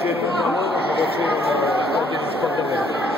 c'era un ballone che faceva un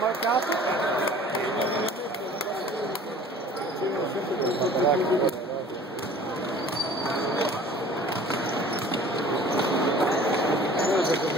marcato?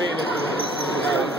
Quello è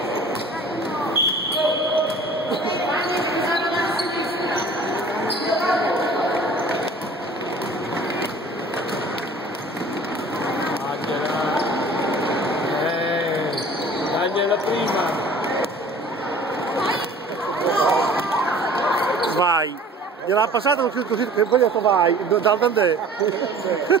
gliel'ha passato così, così e poi ha detto vai, da dove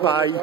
Vai.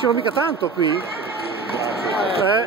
Vai, mica tanto qui? Eh?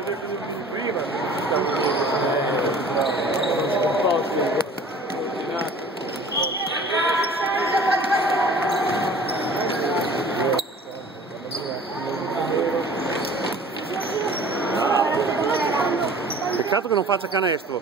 Che non faccia canestro.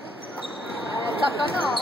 Attacca no?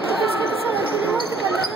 Perché scherzavo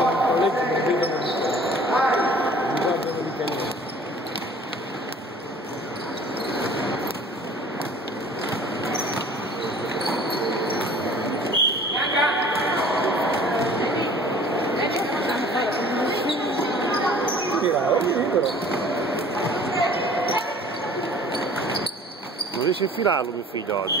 filá-lo, meu filhote.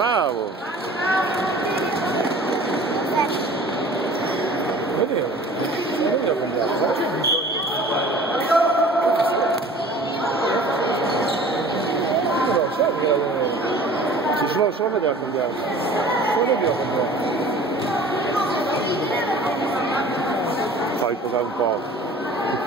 Bravo! Non è cambiato, non c'è bisogno di cambiare. Però c'è che la Ci sono solo deve cambiare. Solo io cambiare. Fai posare un po'.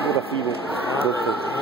Pura fine. Dopo.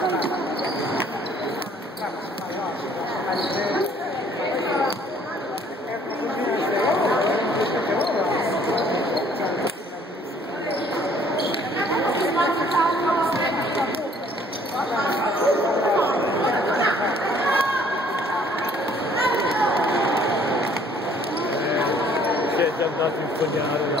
Infogliare là.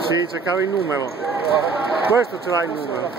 Sì, cercavo il numero. Questo ce l'ha il numero.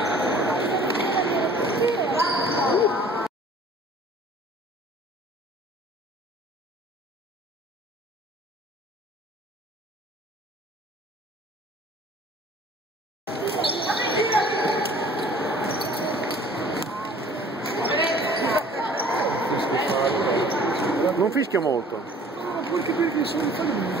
Non fischia molto. Ma perché perché sono i fallimenti?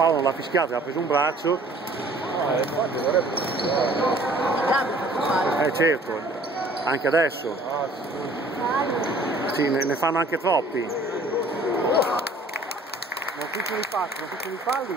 Non l'ha fischiato, ha preso un braccio. Eh certo, anche adesso. Sì, ne, ne fanno anche troppi. Ma piccoli falli, ma piccoli falli.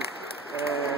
eh,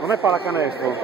non è pallacanestro.